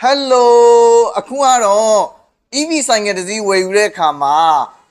ဟယ်လိုအခုကတော့ EV ဆိုင်ကယ်တစ်စီးဝယ်ယူတဲ့အခါမှာ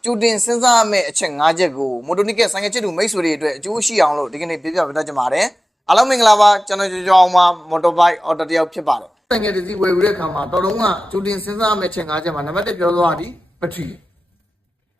ကြိုတင်စဉ်းစားရမယ့်အချက်၅ချက်ကိုမိုတိုနီကယ်ဆိုင်ကယ်ချစ်သူမိတ်ဆွေတွေအတွက်အကျိုးရှိအောင်လို့ဒီကနေ့ပြပြပေးတတ်ကြပါတယ်အားလုံးမင်္ဂလာပါကျွန်တော်ကြောင်ကြောင်မှာမော်တော်ဘိုက်အော်တိုတယောက်ဖြစ်ပါတယ်ဆိုင်ကယ်တစ်စီးဝယ်ယူတဲ့အခါမှာတော်တော်ကကြိုတင်စဉ်းစားရမယ့်အချက်၅ချက်မှာနံပါတ်၁ပြောသွားသည်ဘက်ထရီ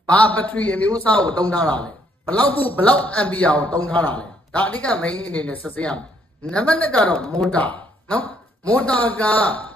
ဘာဘက်ထရီအမျိုးအစားကိုတုံးထားတာလဲဘလောက်ဘူးဘလောက်အမ်ပီယာကိုတုံးထားတာလဲဒါအဓိက main အနေနဲ့စစ်ဆေးရမယ်နံပါတ်2ကတော့မော်တာနော် မော်တာက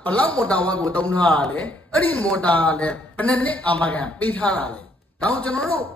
ဘလောက်မော်တာဝက်ကိုတုံးထားတာလဲအဲ့ဒီမော်တာကလည်းဘယ်နှစ်နှစ်အာမခံပေးထားတာလဲဒါအောင်ကျွန်တော်တို့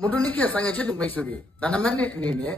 မိုတိုနိကဆိုင်ငယ်ချစ်သူမိတ်ဆွေတွေဒါနံပါတ်1အနေနဲ့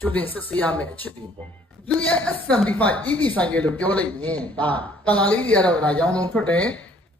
ကြိုတင်စစ်ဆေးရမယ့်အချက်တွေပေါ့လူရဲ့ S75 EV ဆိုင်ကယ်လို့ပြောလိုက်ရင်ဒါကလာလေးတွေကတော့ဒါရောင်းလုံးထွက်တယ်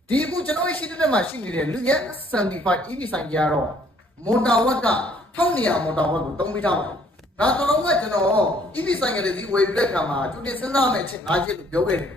ဒီအခုကျွန်တော်ရှိတဲ့မှာရှိနေတဲ့လူရဲ့ S75 EV ဆိုင်ကယ်ကတော့မော်တာဝက်က1200မော်တာဝက်ကိုတုံးပေးထားပါတယ် ဒါတော်တော်ကကျွန်တော် EV ဆိုင်ကယ်တွေဒီဝယ်တဲ့အခါမှာကြိုတင်စဉ်းစားမယ့်အချက်၅ချက်လို့ပြောခဲ့တယ်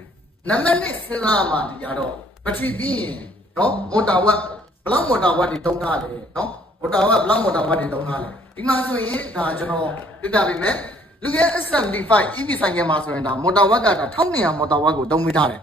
နံပါတ်1စဉ်းစားမှဒီကတော့ဘက်ထရီပြီးရင်နော်မော်တာဝက်ဘလောက်မော်တာဝက်တွေတုံးထားတယ်နော်မော်တာဝက်ဘလောက်မော်တာဝက်တွေတုံးထားလဲဒီမှာဆိုရင်ဒါကျွန်တော်ပြပြပေးမယ်လူရဲ့ S75 EV ဆိုင်ကယ်မှာဆိုရင်ဒါမော်တာဝက်ကဒါ1200မော်တာဝက်ကိုတုံးပေးထားတယ်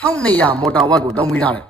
1200မော်တာဝက်ကိုတုံးပေးထားတယ်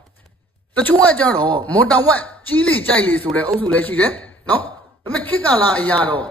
တချို့ကကြတော့မော်တာဝက်ကြီးလေကြိုက်လေဆိုတဲ့အုပ်စုလည်းရှိတယ်နော်ဒါပေမဲ့ခေတ်ကာလအရာတော့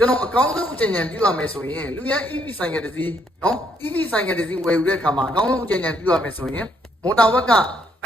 ကျွန်တော်အကောင်းဆုံးအကြံဉာဏ်ပြုရမယ်ဆိုရင်လူရန် EV ဆိုင်ကယ်တစ်စီးနော် EV ဆိုင်ကယ်တစ်စီးဝယ်ယူတဲ့အခါမှာအကောင်းဆုံးအကြံဉာဏ်ပြုရမယ်ဆိုရင်မော်တာဝက်က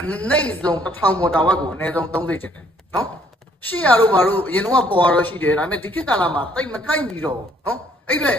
အနည်းဆုံး1000မော်တာဝက်ကိုအနည်းဆုံး30ကျင်တယ်နော်ရှေ့ရတော့ဘာလို့အရင်တော့ပေါ်ရတော့ရှိတယ်ဒါပေမဲ့ဒီခေတ်ကာလမှာတိတ်မကိုက်ပြီးတော့နော်အဲ့ဒါ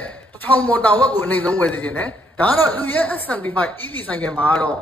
1000မော်တာဝက်ကိုအနည်းဆုံးဝယ်စေချင်တယ်ဒါကတော့လူရန် S75 EV ဆိုင်ကယ်မှာကတော့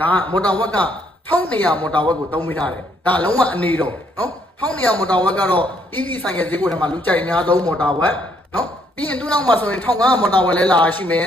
ဒါကမော်တာဝက်က1200မော်တာဝက်ကိုတုံးပေးထားတယ်ဒါလုံးဝအနေတော့နော် 1200မော်တာဝက်ကတော့ EV ဆိုင်ကယ်ဈေးကွက်ထဲမှာလူကြိုက်အများဆုံးမော်တာဝက်နော်ပြီးရင်သူ့နောက်မှာဆိုရင်1500မော်တာဝက်လဲလာရှိမယ်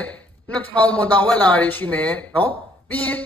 2000မော်တာဝက်လာရရှိမယ်နော်ပြီးရင်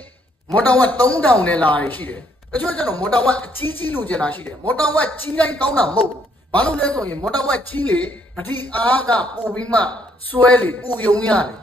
မော်တာဝက်3000နဲ့လာရရှိတယ်တချို့ကျတော့မော်တာဝက်အကြီးကြီးလိုချင်တာရှိတယ်မော်တာဝက်ကြီးတိုင်းကောင်းတာမဟုတ်ဘူးဘာလို့လဲဆိုရင်မော်တာဝက်ကြီးလေပတိအားကပို့ပြီးမှစွဲလေပူယုံရတယ်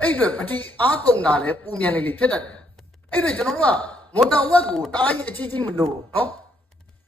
အဲ့အတွေပတိအားကုန်တာလဲပူမြန်လေလေဖြစ်တတ်တယ်အဲ့ဒါကျွန်တော်တို့ကမော်တော်ဝက်ကိုတားကြီးအကြီးကြီးမလို့နော်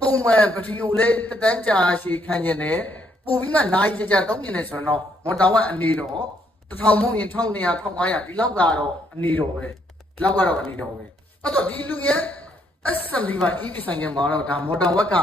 ပုံမှန်ပထီကိုလည်းတက်တန်းကြာရှည်ခံကျင်တယ်ပို့ပြီးမှနိုင်ကြကြတုံးကျင်တယ်ဆိုရင်တော့မော်တော်ဝက်အနေတော့တစ်ထောင်မဟုတ်ရင်1200 1500ဒီလောက်ကတော့အနေတော့ပဲဒီလောက်ကတော့အနေတော့ပဲအဲ့တော့ဒီလူရဲ့ S75 EV ဆိုင်ကမှာတော့ဒါမော်တော်ဝက်က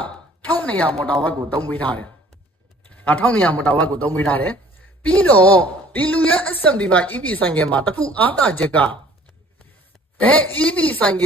1200မော်တော်ဝက်ကိုတုံးပေးထားတယ်ဒါ1200မော်တော်ဝက်ကိုတုံးပေးထားတယ်ပြီးတော့ဒီလူရဲ့ S75 EV ဆိုင်ကမှာတခုအားတာချက်ကဘယ် EV ဆိုင်က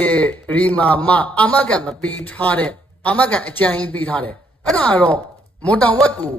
ရီမာမအာမခံမပေးထားတဲ့ အာမခံအကြံကြီးပေးထားတယ်အဲ့ဒါကတော့မော်တာဝက်ကို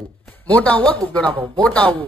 မော်တာဝက်ကိုပြောတာပေါ့မော်တာကို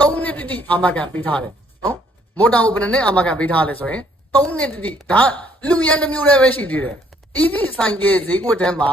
3နှစ်တိတိအာမခံပေးထားတယ်နော်မော်တာကိုဘယ်နှစ်နှစ်အာမခံပေးထားလဲဆိုရင်3နှစ်တိတိဒါလူရန်တစ်မျိုးတည်းပဲရှိသေးတယ် EV ဆိုင်ကဈေးကွက်ထဲမှာ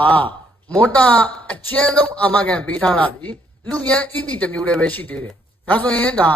မော်တာအကျဉ်းဆုံးအာမခံပေးထားတာဒီလူရန် EV တစ်မျိုးတည်းပဲရှိသေးတယ်ဒါဆိုရင်ဒါ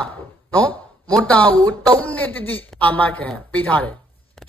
နော်မော်တာကို3နှစ်တိတိအာမခံပေးထားတယ်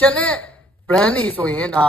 ကျန်တဲ့ brand တွေဆိုရင်ဒါ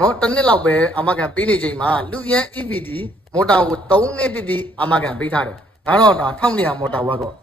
နော်တစ်နှစ်လောက်ပဲအာမခံပေးနေချိန်မှာလူရန် EVD မော်တာကို3နှစ်တိတိအာမခံပေးထားတယ်ဒါတော့ဒါ1200မော်တာဝတ်ပေါ့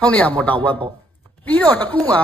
1200မော်တာဝတ်ပေါ့ပြီးတော့တခုက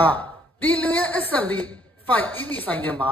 ဒီလူရန် SLD 5 EV ဆိုင်ကမှာ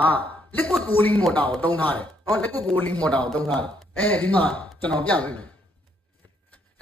liquid cooling motor ကိုသုံးထားတယ်နော် liquid cooling motor ကိုသုံးထားတယ်အဲဒီမှာကျွန်တော်ပြပေးမယ်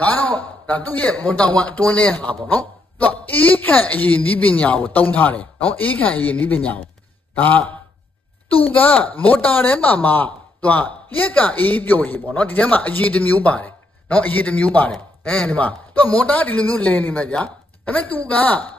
ဒါတော့ဒါသူ့ရဲ့ motor 1အတွင်းထဲဟာပေါ့နော်သူကအေးခန့်အရင်ဤပညာကိုသုံးထားတယ်နော်အေးခန့်အရင်ဤပညာကိုဒါ သူကမော်တာထဲမှာမှသူကလျက်ကအေးပျော်ရည်ပေါ့နော်ဒီထဲမှာအရည်တစ်မျိုးပါတယ်နော်အရည်တစ်မျိုးပါတယ်အဲဒီမှာသူကမော်တာဒီလိုမျိုးလဲနေမှာဗျာဒါပေမဲ့သူက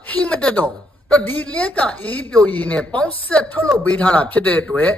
ဟိမတက်တော့တော့ဒီလျက်ကအေးပျော်ရည်နဲ့ပေါင်းဆက်ထုတ်လုပ်ပေးထားတာဖြစ်တဲ့အတွက်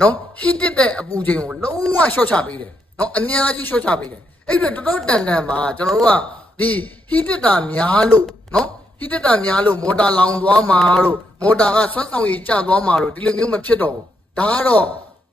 နော်ဟိတက်တဲ့အပူချိန်ကိုလုံးဝရှော့ချပေးတယ်နော်အများကြီးရှော့ချပေးတယ်အဲ့ဒီတော့တော်တော်တန်တန်မှာကျွန်တော်တို့ကဒီဟိတက်တာများလို့နော်ဟီတက်တာများလို့မော်တာလောင်သွားမှာတို့မော်တာကဆွမ်းဆောင်ရည်ကျသွားမှာတို့ဒီလိုမျိုးမဖြစ်တော့ဘူး ဒါကတော့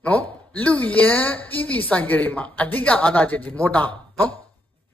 နော်လူရန် EV ဆိုင်ကယ်တွေမှာအဓိကအားသာချက်ဒီမော်တာနော်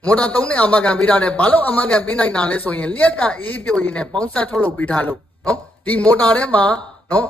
မော်တာသုံးနဲ့အာမခံပေးထားတယ်ဘာလို့အာမခံပေးနိုင်တာလဲဆိုရင်လျက်ကအေးပြိုရည်နဲ့ပေါင်းဆက်ထုတ်လုပ်ပေးထားလို့နော်ဒီမော်တာထဲမှာနော်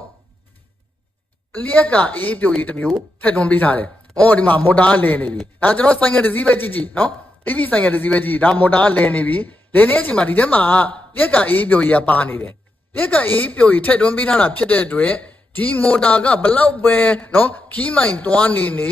လျက်ကအေးပြိုရည်တစ်မျိုးထည့်သွင်းပေးထားတယ်ဩဒီမှာမော်တာကလဲနေပြီဒါကျွန်တော်ဆိုင်ကယ်တစ်စီးပဲကြည့်ကြည့်နော် EV ဆိုင်ကယ်တစ်စီးပဲကြည့်ဒါမော်တာကလဲနေပြီလဲနေတဲ့အချိန်မှာဒီထဲမှာလျက်ကအေးပြိုရည်ကပါနေတယ်လျက်ကအေးပြိုရည်ထည့်သွင်းပေးထားတာဖြစ်တဲ့အတွက် ဒီမော်တာကဘလောက်ပဲနော်ခီးမိုင်သွားနေနေ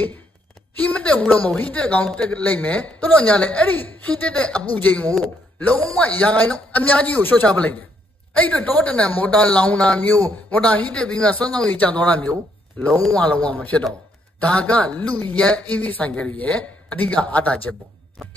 ဟီမတက်ဘူးလို့မဟုတ်ဟီတက်ကောင်းတက်လိုက်မယ်တော်တော်ညာလဲအဲ့ဒီဟီတက်တဲ့အပူချိန်ကိုလုံးဝရာခိုင်တော့အများကြီးကိုရှော့ချပလိုက်တယ်အဲ့ဒီတော့တောတနံမော်တာလောင်တာမျိုးမော်တာဟီတက်ပြီးမှဆွမ်းဆောင်ရေးကြသွားတာမျိုးလုံးဝလုံးဝမဖြစ်တော့ဘူးဒါကလူရဲ EV ဆိုင်ကယ်ရဲ့အဓိကအားသာချက်ပေါ့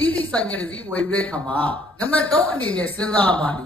EV ဆိုင်ကယ်စီဝယ်ပြီးတဲ့အခါမှာနံပါတ်3အနေနဲ့စဉ်းစားပါလိ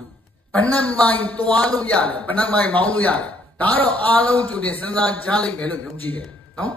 ဘယ်နှမိုင်သွားလို့ရတယ်ဘယ်နှမိုင်မောင်းလို့ရတယ် ဒါကတော့အားလုံးကြိုတင်စဉ်းစားကြလိမ့်မယ်လို့ယုံကြည်တယ်နော်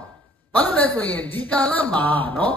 ဘာလို့လဲဆိုရင်ဒီကာလမှာနော်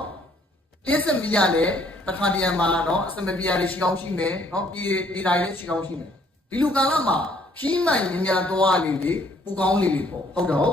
တင်းစမီရလည်းတစ်ခါတည်းမှာနော်အစမပြရလေးရှိကောင်းရှိမယ်နော်ပြည်ပြည်တိုင်းလည်းရှိကောင်းရှိမယ်ဒီလူကာလမှာဖြီးမှန်ညများသွားလေးလေးပူကောင်းလေးလေးပေါ့ဟုတ်တော့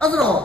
အဲ့ဒါတော့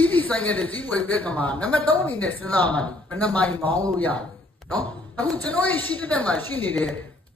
EV ဆိုင်ကတဲ့ဇီးဝယ်တဲ့ကမှာနံပါတ်3အနေနဲ့စဉ်းစားမှဒီဘယ်နှမိုင်မောင်းလို့ရတယ်နော်အခုကျွန်တော်ရဲ့ရှိတဲ့တက်မှာရှိနေတဲ့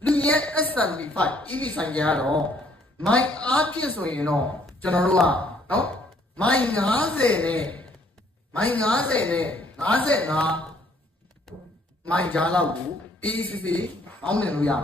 လူရဲ့ S75 EV ဆိုင်ကကတော့ မိုင်အားဖြင့်ဆိုရင်တော့ကျွန်တော်တို့ကနော်မိုင်90နဲ့မိုင်90နဲ့55မိုင်ကြားလောက်ကို ACC အောင်းနေလို့ရတယ်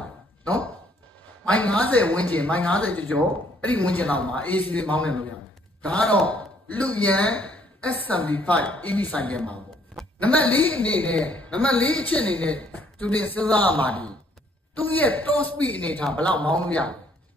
နော်မိုင်90ဝန်းကျင်မိုင်90ကျော်ကျော်အဲ့ဒီဝန်းကျင်လောက်မှာ ACC မောင်းနေလို့ရတယ်ဒါကတော့လူရန် S75 EV ဆိုင်ကမှာပေါ့နံပါတ်၄အနေနဲ့နံပါတ်၄အချက်အနေနဲ့သူတင်စဉ်းစားရမှာဒီသူ့ရဲ့ top speed အနေထားဘယ်လောက်မောင်းလို့ရလဲ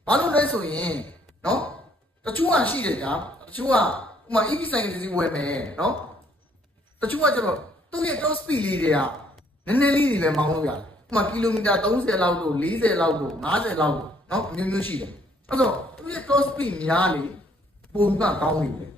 ဘာလို့လဲဆိုရင်နော်တချို့ကရှိတယ်ဗျာတချို့ကဥမာ EP ဆိုင်စီစီဝယ်မယ်နော်တချို့ကကျတော့သူ့ရဲ့ top speed လေးတွေကနည်းနည်းလေးနေလဲမောင်းလို့ရတယ်ဥမာကီလိုမီတာ30လောက်တို့40လောက်တို့50လောက်တို့နော်အမျိုးမျိုးရှိတယ်အဲ့တော့သူ့ရဲ့ top speed များလေပုံကကောင်းနေတယ်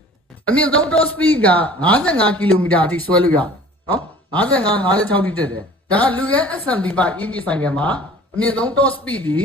အမြင့်ဆုံး top speed က55ကီလိုမီတာအထိဆွဲလို့ရတယ်နော်55 56တိတက်တယ်ဒါကလူရဲ SMD ပါ EV ဆိုင်ကမှာအမြင့်ဆုံး top speed ဒီ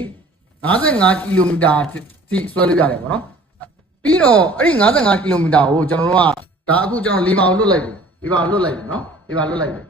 55ကီလိုမီတာအထိဆွဲလို့ရတယ်ပေါ့နော်။ပြီးတော့အဲ့ဒီ55ကီလိုမီတာကိုကျွန်တော်တို့ကဒါအခုကျွန်တော်လီမာကိုလွတ်လိုက်ပြီလီမာကိုလွတ်လိုက်ပြီနော်လီမာလွတ်လိုက်ပြီ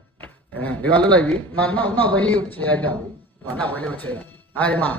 အဲလီမာလွတ်လိုက်ပြီမနောက်နောက်ဘယ်လေးကိုချိန်လိုက်ကြပြီဟောနောက်ဘယ်လေးကိုချိန်လိုက်အဲဒီမှာ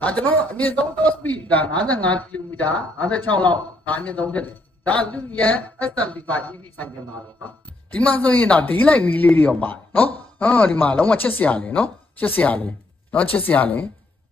ဒါကျွန်တော်တို့အမြင့်ဆုံး top speed ဒါ55ကီလိုမီတာ56လောက်ဒါအမြင့်ဆုံးဖြစ်တယ်ဒါလူရန် SMP5 EV ဆိုင်ကမှာတော့နော်ဒီမှာဆိုရင်ဒါဒေးလိုက်မီလေးတွေရောပါတယ်နော်ဟောဒီမှာလုံးဝချစ်စရာလေနော်ချစ်စရာလေနော်ချစ်စရာလေ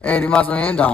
အဲဒီမှာဆိုရင်ဒါ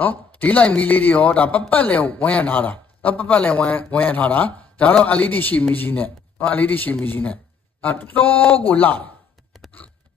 နော်ဒီလိုက်မီလေးတွေရောဒါပတ်ပတ်လဲဝန်းရထားတာတော့ပတ်ပတ်လဲဝန်းဝန်းရထားတာဒါတော့ LED ရှီမီကြီးနဲ့နော် LED ရှီမီကြီးနဲ့အဲတော်တော်ကိုလာတယ်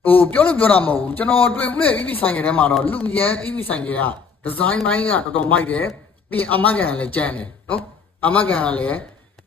ဟိုပြောလို့ပြောတာမဟုတ်ဘူးကျွန်တော်တွေ့ဘူးလေ EV ဆိုင်ကထဲမှာတော့လူရန် EV ဆိုင်ကကဒီဇိုင်းပိုင်းကတော်တော်မိုက်တယ်ပြီးရင်အမကန်ကလည်းကြမ်းတယ်နော်အမကန်ကလည်း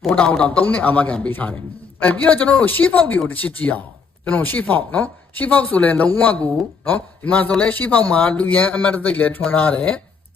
မော်တာဟိုတောင်သုံးနဲ့အမကန်ပေးထားတယ်အဲပြီးတော့ကျွန်တော်တို့ရှီဖောက်တွေကိုတစ်ချက်ကြည့်အောင်ကျွန်တော်ရှီဖောက်နော် ရှီဖောက်ဆိုလဲလုံးဝကိုနော်ဒီမှာဆိုလဲရှီဖောက်မှာလူရန်အမတ်သိတ်လဲထွန်းထားတယ်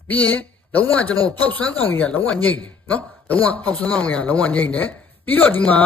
ပြီးရင်လုံးဝကျွန်တော်ဖောက်ဆွမ်းဆောင်ကြီးကလုံးဝညိတ်တယ်နော်လုံးဝဖောက်ဆွမ်းဆောင်ကြီးကလုံးဝညိတ်တယ်ပြီးတော့ဒီမှာ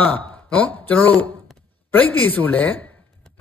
နော်ကျွန်တော်တို့ break တွေဆိုလဲ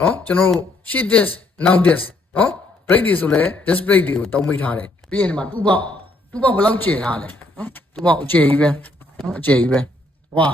နော်ကျွန်တော်တို့ shift this now this နော် break တွေဆိုလဲ this break တွေကိုတုံးမိထားတယ်ပြီးရင်ဒီမှာတူပေါက်တူပေါက်ဘယ်လောက်ကျယ်ထားလဲနော်တူပေါက်အကျယ်ကြီးပဲနော်အကျယ်ကြီးပဲဟွာ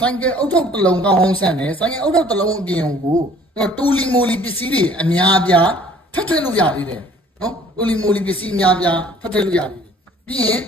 ဆိုင်ကအုတ်ထုတ်တစ်လုံးကောင်းအောင်ဆန့်တယ်ဆိုင်ကအုတ်ထုတ်တစ်လုံးအပြင်ကို တော့တူလီမိုလီပစ္စည်းတွေအများပြားထပ်ထည့်လို့ရသေးတယ်နော်တူလီမိုလီပစ္စည်းအများပြားထပ်ထည့်လို့ရသေးတယ်ပြီးရင်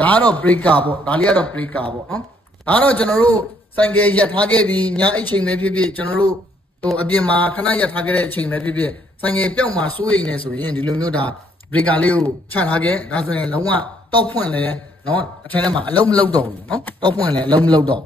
ဒါကတော့ breaker ပေါ့ဒါလေးကတော့ breaker ပေါ့နော်ဒါတော့ကျွန်တော်တို့ဆိုင်ကယ်ရပ်ထားခဲ့ပြီးညအိတ်ချိန်ပဲဖြစ်ဖြစ်ကျွန်တော်တို့ဟိုအပြင်မှာခဏရပ်ထားခဲ့တဲ့အချိန်ပဲဖြစ်ဖြစ်ဆိုင်ကယ်ပြောက်မှာစိုးရိမ်နေဆိုရင်ဒီလိုမျိုးဒါ breaker လေးကိုချထားခဲ့ဒါဆိုရင်လုံးဝတောက်ဖွင့်လဲနော်အထက်ထဲမှာအလုံးမလုံးတော့ဘူးနော်တောက်ဖွင့်လဲအလုံးမလုံးတော့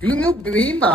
ဒီလိုမျိုးဘေးမှာ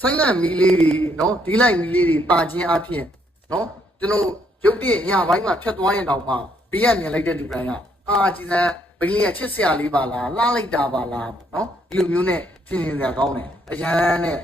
ဆိုင်းလန့်မီလေးတွေနော်ဒီလိုက်မီလေးတွေပါခြင်းအပြင်နော်ကျွန်တော်ရုပ်တရက်ညပိုင်းမှာဖြတ်သွားရင်တောင်မှဘေးကမြင်လိုက်တဲ့လူတိုင်းကအာကြီးစံဘင်းရဲ့ချစ်စရာလေးပါလားလှလိုက်တာပါလားနော်ဒီလိုမျိုးနဲ့ရှင်းရှင်းစရာကောင်းတယ်အရန်နဲ့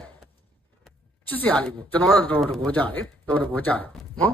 ချစ်စရာလေးကိုကျွန်တော်တော့တော်တော်သဘောကျတယ်တော်တော်သဘောကျတယ်နော်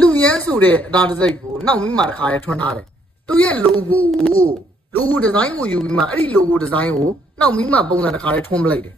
လူရန်ဆိုတဲ့အတားတစ်စိတ်ကိုနောက်မိမှတစ်ခါရဲထွန်းထားတယ်သူ့ရဲ့ logo ကို logo design ကိုယူပြီးမှအဲ့ဒီ logo design ကိုနောက်မိမှပုံစံတစ်ခါရဲထွန်းပလိုက်တယ်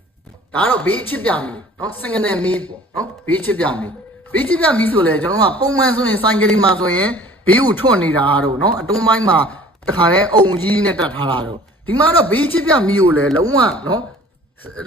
ဒါကတော့ဘေးချစ်ပြမီနော်စင်ကနေမီပေါ့နော်ဘေးချစ်ပြမီဘေးချစ်ပြမီဆိုလဲကျွန်တော်ကပုံမှန်ဆိုရင်ဆိုင်ကလေးမှာဆိုရင်ဘေးကိုထွန်းနေတာတော့နော်အတွန်းပိုင်းမှာတစ်ခါရဲအုံကြီးနဲ့တက်ထားတာတော့ဒီမှာတော့ဘေးချစ်ပြမီကိုလည်းလုံးဝနော်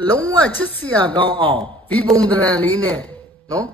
လုံးဝချစ်စရာကောင်းအောင်ဒီပုံသဏ္ဍာန်လေးနဲ့နော်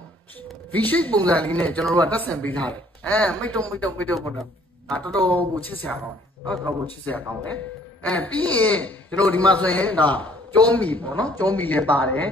V shape ပုံစံလေးနဲ့ကျွန်တော်တို့ကတက်ဆင်ပေးထားတယ်အဲမိတ်တုံမိတ်တုံမိတ်တုံပေါ့နော်ဒါတော်တော်ကိုချစ်စရာကောင်းတယ်နော်တော်တော်ကိုချစ်စရာကောင်းတယ်အဲပြီးရင်ကျွန်တော်ဒီမှာဆိုရင်ဒါ ကျုံးမီပေါ့နော်ကျုံးမီလည်းပါတယ်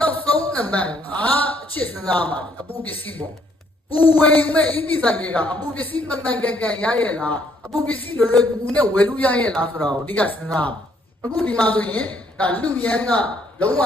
နောက်ဆုံးနံပါတ်5အချစ်စကားမှာအပူပစ္စည်းပေါ့ပူဝယ်မဲ့အင်းဒီဆိုင်ကအပူပစ္စည်းမှန်မှန်ကန်ကန်ရရဲ့လားအပူပစ္စည်းလွယ်လွယ်ကူကူနဲ့ဝယ်လို့ရရဲ့လားဆိုတော့အဓိကစဉ်းစားပါအခုဒီမှာဆိုရင်ဒါလူရန်ကလုံးဝ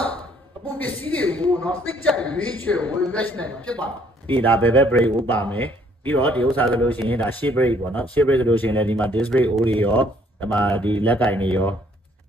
အပူပစ္စည်းတွေကိုနော်စိတ်ကြိုက်ရွေးချယ်ဝယ်ရရှိနိုင်မှာဖြစ်ပါတယ်ဒီဒါဘယ်ဘက် break ကိုပါမယ်ပြီးတော့ဒီဥစ္စာဆိုလို့ရှိရင်ဒါ shape brake ပေါ့နော် shape brake ဆိုလို့ရှိရင်လည်းဒီမှာ disc brake O တွေရောဒီမှာဒီလက်ကင်တွေရော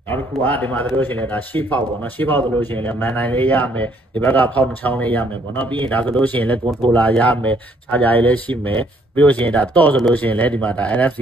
နောက်တစ်ခုကဒီမှာဆိုလို့ရှိရင်လည်းဒါ shape ဖောက်ပေါ့နော် shape ဖောက်ဆိုလို့ရှိရင်လည်း man နိုင်လေးရမယ်ဒီဘက်ကဖောက်တစ်ချောင်းလေးရမယ်ပေါ့နော်ပြီးရင်ဒါဆိုလို့ရှိရင်လည်း controller ရမယ် charger တွေလည်းရှိမယ်ပြီးလို့ရှိရင်ဒါတော့ဆိုလို့ရှိရင်လည်းဒီမှာဒါ NFC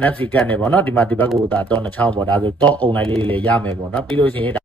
NFC ကတ်နေပေါ့နော်ဒီမှာဒီဘက်ကိုဒါတော့နှစ်ချောင်းပေါ့ဒါဆိုတော့အုံလိုက်လေးတွေလည်းရမယ်ပေါ့နော်ပြီးလို့ရှိရင်ဒါ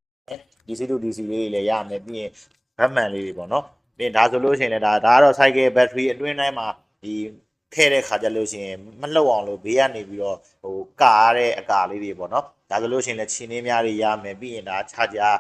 DC to DC လေးတွေလည်းရမယ်ပြီးရင်ဘတ်မှန်လေးတွေပေါ့နော်ပြီးရင်ဒါဆိုလို့ရှိရင်လည်းဒါဒါကတော့ cycle battery အတွင်းတိုင်းမှာဒီထဲတဲ့ခါကြလို့ရှိရင်မလှုပ်အောင်လို့ဘေးကနေပြီးတော့ဟိုကာရတဲ့အကာလေးတွေပေါ့နော် ဒါဆိုလို့ရှိရင်လည်းခြေနှင်းများတွေရမယ်ပြီးရင်ဒါ charger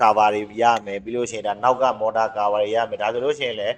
ကာဗာတွေရမယ်ပြီးလို့ရှိရင်ဒါနောက်ကမော်တာကာဗာတွေရမယ်ဒါဆိုလို့ရှိရင်လည်း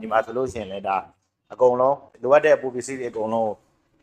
ဒီမှာဆိုလို့ရှိရင်လည်းဒါအကုန်လုံးလိုအပ်တဲ့ပူပစ္စည်းတွေအကုန်လုံး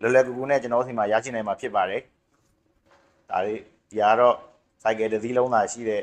လွယ်လွယ်ကူကူနဲ့ကျွန်တော်တို့စီမှာရရှိနိုင်မှာဖြစ်ပါတယ်ဒါလေးဒီကတော့ cycle တစ်စီးလုံးသာရှိတဲ့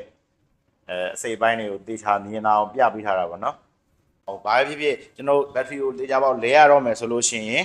အဲအစိပ်ပိုင်းတွေကိုတေချာမြင်အောင်ပြပေးထားတာပေါ့နော်ဟိုဘာပဲဖြစ်ဖြစ်ကျွန်တော် battery ကိုတေချာပေါက်လဲရတော့မယ်ဆိုလို့ရှိရင်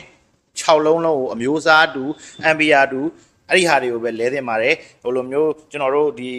6လုံးလုံးကိုအမျိုးအစားတူ ampere တူ အဲ့ဒီဟာတွေကိုပဲလဲသင့်ပါတယ်ဟိုလိုမျိုးကျွန်တော်တို့ဒီ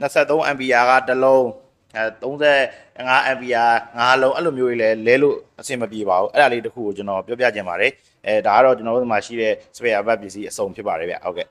23 ampere ကတစ်လုံးအဲ35 ampere 5လုံးအဲ့လိုမျိုးတွေလဲလဲလို့အဆင်မပြေပါဘူးအဲ့ဒါလေးတစ်ခုကိုကျွန်တော်ပြောပြချင်ပါတယ်အဲဒါကတော့ကျွန်တော်တို့ဒီမှာရှိတဲ့ spare part ပစ္စည်းအစုံဖြစ်ပါတယ်ဗျဟုတ်ကဲ့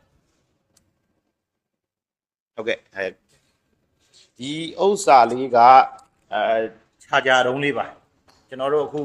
ဟုတ်ကဲ့အဲဒီဥစ္စာလေးကအဲခြာဂျာတုံးလေးပါကျွန်တော်တို့အခု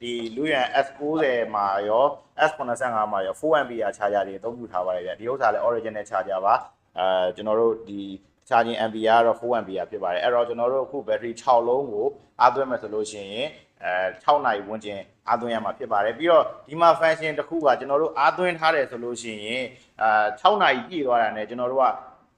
ဒီလူရန် S90 မှာရော S85 မှာရော 4A charger တွေအသုံးပြုထားပါတယ်ဗျဒီဥစ္စာလည်း original charger ပါအဲကျွန်တော်တို့ဒီ charging ampere ကတော့ 4A ဖြစ်ပါတယ်အဲ့တော့ကျွန်တော်တို့အခု battery 6လုံးကိုအားသွင်းမယ်ဆိုလို့ရှိရင်အဲ6နာရီဝန်းကျင်အားသွင်းရမှာဖြစ်ပါတယ်ပြီးတော့ဒီမှာ function တစ်ခုကကျွန်တော်တို့အားသွင်းထားတယ်ဆိုလို့ရှိရင်အဲ6နာရီပြည့်သွားတာနဲ့ကျွန်တော်တို့က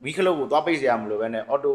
မီးခလုတ်ကိုသွားပိတ်စရာမလိုဘဲနဲ့ auto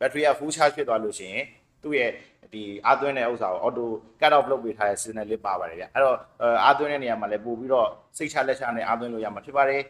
battery က full charge ဖြစ်သွားလို့ရှိရင် သူ့ရဲ့ဒီအားသွင်းတဲ့ဥစ္စာကို auto cut off လုပ်ပေးထားတဲ့ signal လေးပါပါတယ်ဗျအဲ့တော့အားသွင်းတဲ့နေရာမှာလည်းပို့ပြီးတော့စိတ်ချလက်ချနဲ့အားသွင်းလို့ရမှာဖြစ်ပါတယ်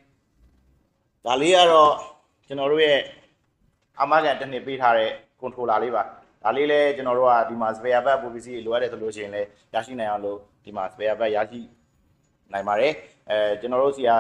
ဒါလေးကတော့ကျွန်တော်တို့ရဲ့အမကန်တစ်နှစ်ပေးထားတဲ့ controller လေးပါဒါလေးလည်းကျွန်တော်တို့ကဒီမှာ spare part ပိုပစ္စည်းလိုအပ်တယ်ဆိုလို့ရှိရင်လည်းရရှိနိုင်အောင်လို့ဒီမှာ spare part ရရှိနိုင်ပါတယ်အဲကျွန်တော်တို့စီက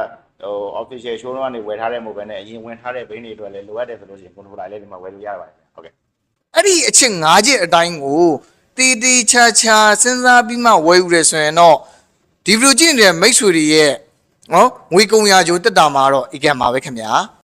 ဟို official showroom ကနေဝယ်ထားတဲ့ mobile နဲ့အရင်ဝင်ထားတဲ့ဘိန်းတွေအတွက်လည်းလိုအပ်တယ်ဆိုလို့ရှိရင် controller လေးဒီမှာဝယ်လို့ရပါတယ်ဟုတ်ကဲ့ အဲ့ဒီအချက်၅ချက်အတိုင်းကိုတီတီချာချာစဉ်းစားပြီးမှဝယ်ယူရဲဆိုရင်တော့ဒီဗီဒီယိုကြည့်နေတဲ့မိတ်ဆွေတွေရဲ့နော်ငွေကုန်ရာကြိုတက်တာမှာတော့အကံပါပဲခင်ဗျာ